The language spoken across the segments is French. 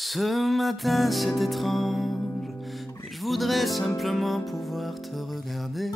Ce matin c'est étrange, mais je voudrais simplement pouvoir te regarder.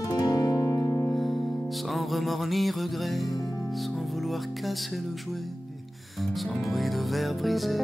Sans remords ni regret, sans vouloir casser le jouet, sans bruit de verre brisé.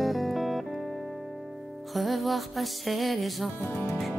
Revoir passer les anges,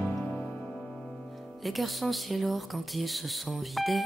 les cœurs sont si lourds quand ils se sont vidés.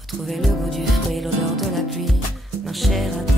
Retrouver le goût du fruit, l'odeur de la pluie, marcher à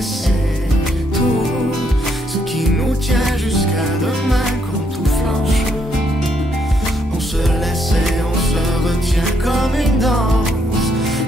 c'est tout ce qui nous tient jusqu'à demain quand tout flanche. On se laisse et on se retient comme une danse,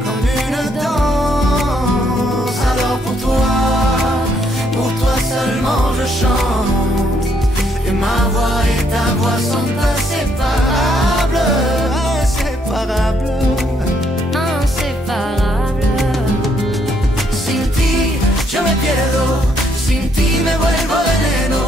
comme une danse. Alors pour toi, pour toi seulement je chante, et ma voix et ta voix sont sin ti me vuelvo veneno.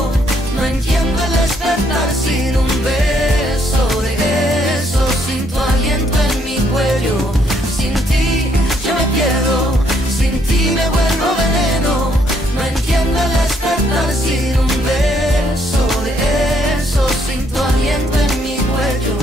No entiendo el despertar sin un beso de eso, sin tu aliento en mi cuello. Sin ti yo me pierdo, sin ti me vuelvo veneno. No entiendo el despertar sin un beso de eso, sin tu aliento en mi cuello.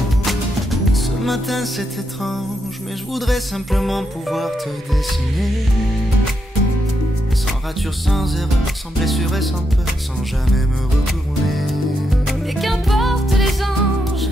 Ce matin c'est étrange, mais je voudrais simplement pouvoir te dessiner. Sans erreur, sans blessure et sans peur, sans jamais me retourner. Et qu'importe les anges,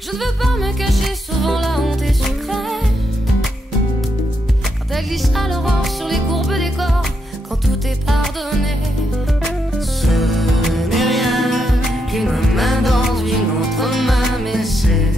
je ne veux pas me cacher, souvent la honte est sucrée. Quand elle glisse à l'aurore sur les courbes des corps, quand tout est pardonné. Ce n'est rien qu'une main dans une autre main, mais c'est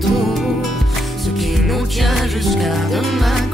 tout ce qui nous tient jusqu'à demain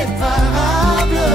inséparable,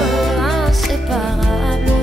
inséparable,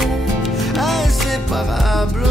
inséparable.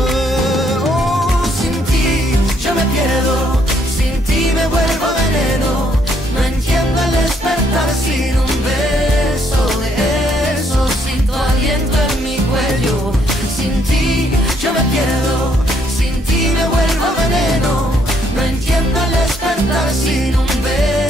Oh, sin ti yo me pierdo, sin ti me vuelvo veneno. No entiendo el despertar sin un beso de eso, sin tu aliento en mi cuello. Sin ti yo me pierdo, sin ti me vuelvo veneno. No entiendo el despertar sin un beso.